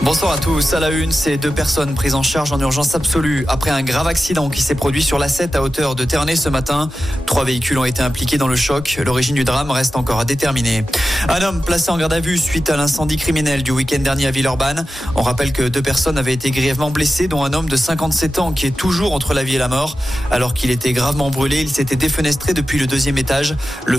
Bonsoir à tous. À la une, ces deux personnes prises en charge en urgence absolue après un grave accident qui s'est produit sur la 7 à hauteur de Ternay ce matin. Trois véhicules ont été impliqués dans le choc. L'origine du drame reste encore à déterminer. Un homme placé en garde à vue suite à l'incendie criminel du week-end dernier à Villeurbanne. On rappelle que deux personnes avaient été grièvement blessées, dont un homme de 57 ans qui est toujours entre la vie et la mort. Alors qu'il était gravement brûlé, il s'était défenestré depuis le deuxième étage. Le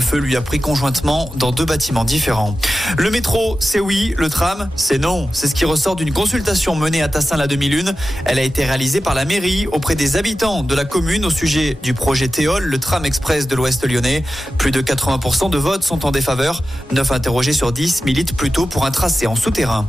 feu lui a pris conjointement dans deux bâtiments différents. Le métro, c'est oui. Le tram, c'est non. C'est ce qui ressort d'une consultation menée à Tassin la demi-lune. Elle a été réalisée par la mairie auprès des habitants de la commune au sujet du projet Théol, le tram express de l'Ouest lyonnais. Plus de 80% de votes sont en défaveur. 9 interrogés sur 10 militent plutôt pour un tracé en souterrain.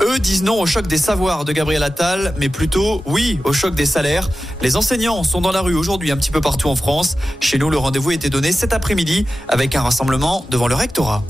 Eux disent non au choc des savoirs de Gabriel Attal, mais plutôt oui au choc des salaires. Les enseignants sont dans la rue aujourd'hui un petit peu partout en France. Chez nous, le rendez-vous était donné cet après-midi avec un rassemblement devant le rectorat.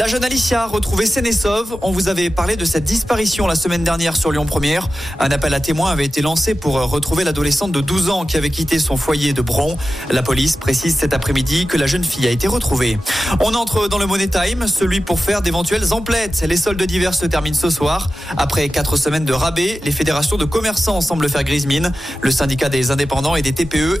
La jeune Alicia retrouvée saine et sauve. On vous avait parlé de cette disparition la semaine dernière sur Lyon Première. Un appel à témoins avait été lancé pour retrouver l'adolescente de 12 ans qui avait quitté son foyer de Bron. La police précise cet après-midi que la jeune fille a été retrouvée. On entre dans le Money Time, celui pour faire d'éventuelles emplettes. Les soldes d'hiver se terminent ce soir. Après quatre semaines de rabais, les fédérations de commerçants semblent faire grise mine. Le syndicat des indépendants et des TPE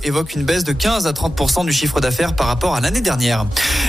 évoque une baisse de 15 à 30 du chiffre d'affaires par rapport à l'année dernière.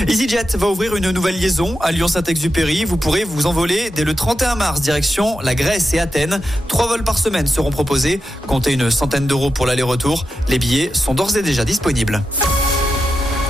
EasyJet va ouvrir une nouvelle liaison à Lyon-Saint-Exupéry. Vous pourrez vous envoler dès le 31 mars direction la Grèce et Athènes. Trois vols par semaine seront proposés. Comptez une centaine d'euros pour l'aller-retour. Les billets sont d'ores et déjà disponibles.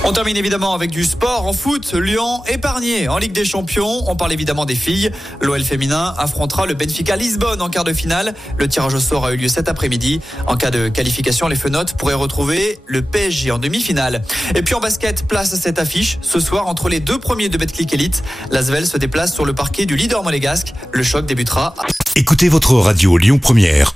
On termine évidemment avec du sport en foot. Lyon épargné en Ligue des Champions. On parle évidemment des filles. L'OL féminin affrontera le Benfica Lisbonne en quart de finale. Le tirage au sort a eu lieu cet après-midi. En cas de qualification, les fenotes pourraient retrouver le PSG en demi-finale. Et puis en basket, place à cette affiche. Ce soir, entre les deux premiers de Betclic Elite, Lasvel se déplace sur le parquet du leader monégasque. Le choc débutera. Écoutez votre radio Lyon Première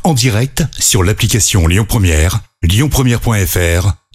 en direct sur l'application Lyon Première, lyonpremière.fr